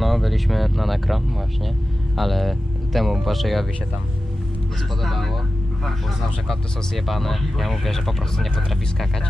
No, byliśmy na nekro właśnie, ale temu Błażejowi się tam nie spodobało. Uznał, że koty są zjebane. Ja mówię, że po prostu nie potrafi skakać.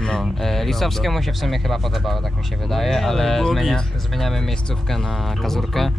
No, e, Lisowskiemu się w sumie chyba podobało, tak mi się wydaje, ale zmienia, zmieniamy miejscówkę na kazurkę.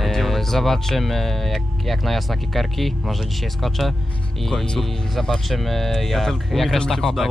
E, zobaczymy jak, jak na kikerki, może dzisiaj skoczę i W końcu. zobaczymy jak, jak reszta kopek.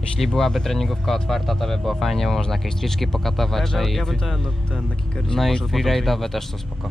Jeśli byłaby treningówka otwarta, to by było fajnie, można jakieś triczki pokatować, no Ja, i, ja bym ten, no, ten na kickercie no i poszedł potem freeride'owe też są spoko.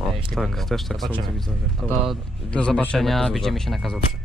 O, jeśli tak, będą. też tak Zobaczymy. sądzę widzowie. No Dobra, to do zobaczenia, widzimy się na kazurce.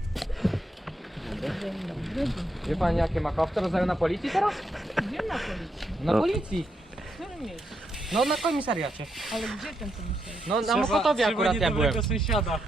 Wie pani jakie makowce rozdają na policji teraz? Gdzie na policji? Na No. policji. W którym miejscu? No na komisariacie. Ale gdzie ten komisarz? No na Mokotowie akurat ja byłem. sąsiada.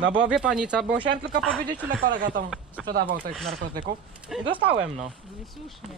No bo wie pani co, bo musiałem tylko powiedzieć ile kolega tam sprzedawał tych narkotyków. I dostałem no. Niesłusznie.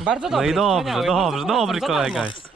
Bardzo No dobry. i dobrze, wspaniały, dobrze, bardzo dobry polecam, za kolega darmo. jest.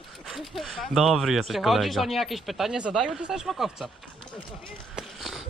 Dobry jesteś Przychodzisz, kolega. oni jakieś pytanie zadają, dostajesz makowca.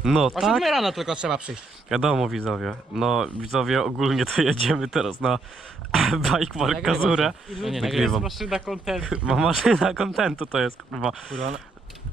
No O tak, 7 rano tylko trzeba przyjść. wiadomo widzowie. No widzowie ogólnie to jedziemy teraz na Bike Park Nagrywam Kazurę. No nie, Nagrywam. maszyna kontentu. Ma maszyna kontentu to jest kurwa. Kurwa,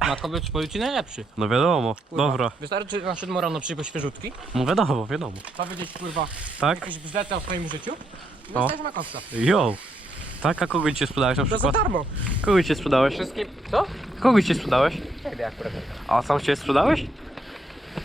makowiec policji najlepszy. No wiadomo, Kurwa. dobra. Wystarczy na 7 rano przyjść świeżutki, No wiadomo, wiadomo. powiedzieć kurwa Tak? jakieś bzdety o swoim życiu i dostajesz makowca. Yo. Tak, a kogo ci sprzedałeś na To za przykład? darmo. Kogo ci sprzedałeś? Wszystkim... Co? Kogo ci sprzedałeś? Ciebie akurat. A sam cię sprzedałeś?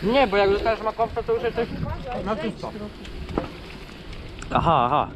Nie, bo jak dostajesz makowca, to już jesteś na czysto. Aha, aha.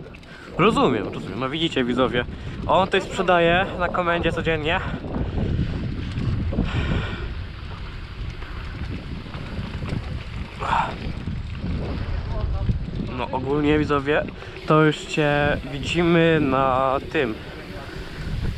Rozumiem, rozumiem. No widzicie widzowie. On tutaj sprzedaje na komendzie codziennie. No ogólnie widzowie, to już cię widzimy na tym.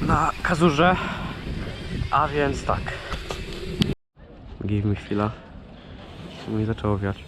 Na kazurze. A więc tak. Give mi chwila. Mi zaczęło wiać.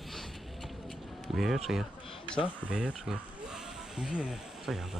Wieje czy nie? Co? Wieje czy nie? Wieje. Co jadę?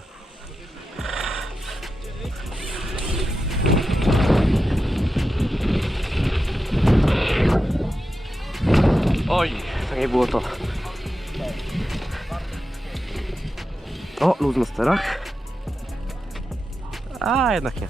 Oj, to nie było to. O, luz na sterach. A, jednak nie.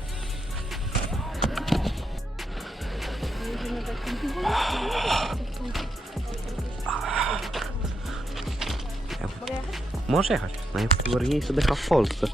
Możesz jechać. Najpopularniejszy decha w Polsce.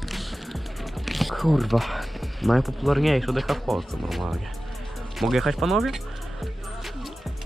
Kurwa. Najpopularniejszy decha w Polsce normalnie. Mogę jechać panowie?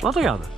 No to jadę.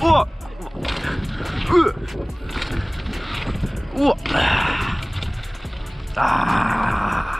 O! O! Ah!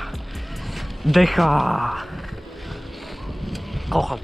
Decha! Kocham.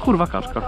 Kurwa kaczka.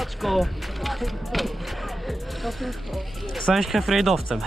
Stałem się frejdowcem.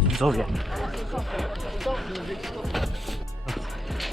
Widzowie.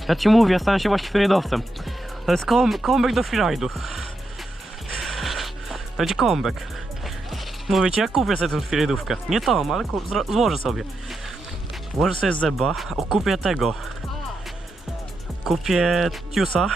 Ja ci mówię, stałem się właśnie frejdowcem. To jest comeback do freeride'u. To będzie comeback. Mówię ci, ja kupię sobie tę freeride'ówkę. Nie tą, ale złożę sobie. Włożę sobie zeba, kupię tego. Kupię Tiusa.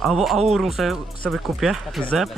Albo Aurum sobie, sobie kupię. Zeb.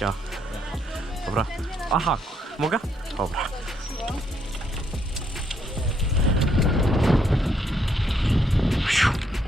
Ja. Dobra. Aha, mogę? Dobra.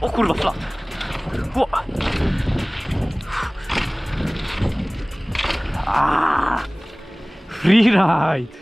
O kurwa, flat. Ło. Ah. Freeride.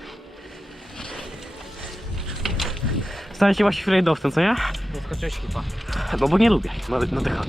Stałem się właśnie freeridowcem, co nie? Zaskoczyłeś chyba. No bo nie lubię, na, na dycha.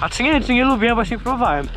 A czy nie, czy nie lubię, ja właśnie próbowałem.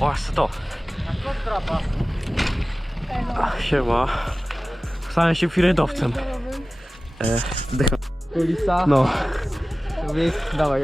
O, aż to. Ach, Siema. Stałem się freeridowcem. E, dycha. Kulisa. No. Dawaj.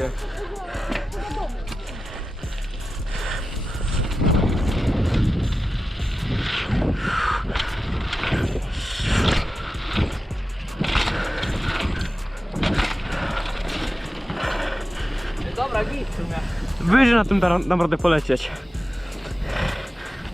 Dobra, git w sumie. Wyżej na tym da, dam radę polecieć.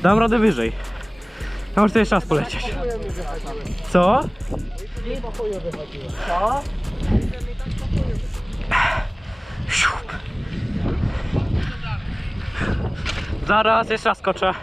Dam radę wyżej. Ja muszę jeszcze raz polecieć. Co? Co? Zaraz, jeszcze raz skoczę.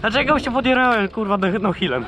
Dlaczego się podierałem, kurwa, no hilem?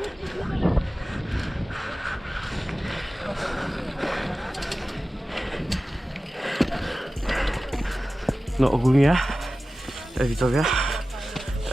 No ogólnie, e, widzowie,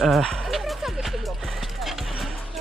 e,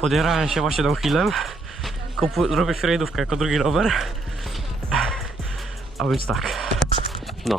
podierałem się właśnie downhillem, Kupu, robię freeridówkę jako drugi rower a więc tak, no.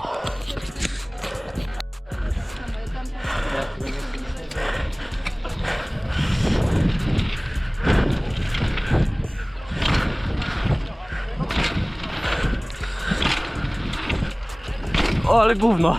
O, ale gówno.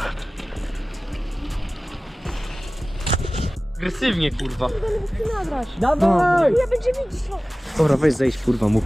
Agresywnie, kurwa. Dawaj! Ja będzie widzieć. Dobra, weź zejść, kurwa, mu.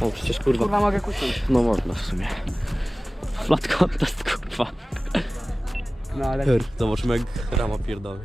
O, przecież kurwa. Kurwa, mogę kusić. No można w sumie. Flat contest, kurwa. No ale... Her, zobaczmy jak rama pierdolnie.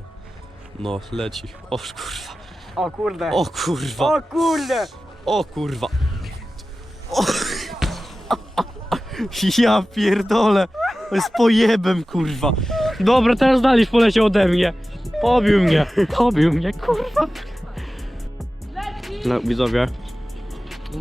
No, leci. O kurwa. O kurde! O kurwa. O kurde! O kurwa. O. Ja pierdolę. To jest pojebem, kurwa. Dobra, teraz Dalisz poleciał ode mnie. Pobił mnie. Pobił mnie, kurwa. No, widzowie.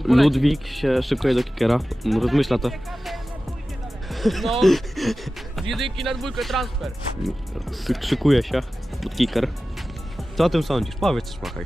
Ludwik się szykuje do kickera. Rozmyśla to. No! Z jedynki na dwójkę transfer. Szykuje się pod kicker. Co o tym sądzisz? Powiedz coś, machaj.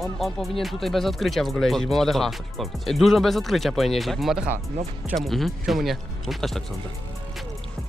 On, on powinien tutaj bez odkrycia w ogóle jeździć, bo ma DH. Powiedz powiedz. Dużo bez odkrycia powinien jeździć, bo ma DH. No czemu? Mhm. Czemu nie? No też tak sądzę.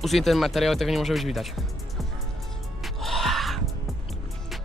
Usuń ten materiał, tego nie może być widać.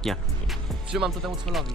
Nie. Trzymam to temu cwelowi.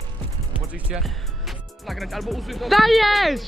Oczywiście nagrać albo usuń to. Dajesz!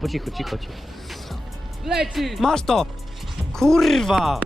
Po cichu, cicho, cicho. Leci! Masz to! Kurwa!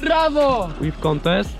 Brawo! Whip contest.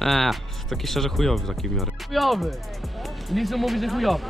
Eee, taki szczerze chujowy taki w miarę. Chujowy! Lisu mówi, że chujowy.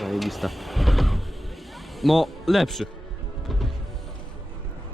Zajebista. No, lepszy.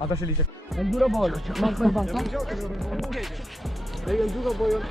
A to się liczy. Enduro boli. Masz perwansa? Ej, enduro boli, on.